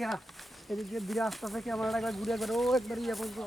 থেকে এদিক দিয়ে ধীরে আস্তে আস্তে ক্যামেরাটা একবার ঘুরে করে ও একবার ইয়ে পর্যন্ত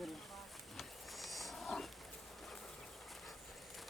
করলাম।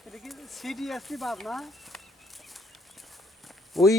এটা কি সিডিএসপি বাপ না? ওই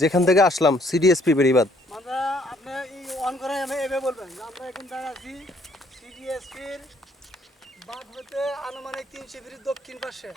যেখান থেকে আসলাম সিডিএসপি বেরিবাদ মানে আপনি অন করে আমি এভাবে বলবেন আমরা এখন দাঁড়িয়ে আছি সিডিএসপির বাদ হতে আনুমানিক তিনশো ফিট দক্ষিণ পাশে।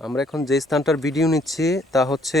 আমরা এখন যে স্থানটার ভিডিও নিচ্ছি তা হচ্ছে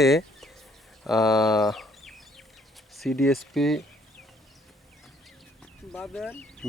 সিডিএসপি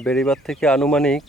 বেরিবাদ থেকে আনুমানিক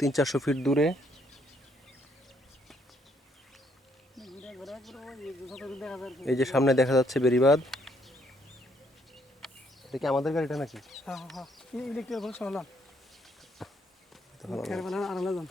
তিন চারশো ফিট দূরে। এই যে সামনে দেখা যাচ্ছে বেরিবাদ এটা কি আমাদের গাড়িটা নাকি? হ্যাঁ হ্যাঁ ইলেকট্রিক বল খেয়ে বলেন আর যান।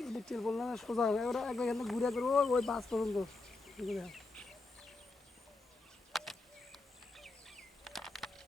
ইলেকট্রিক বললাম সোজা ওরা একবার ঘুরে করে ওই- ওই বাস পর্যন্ত।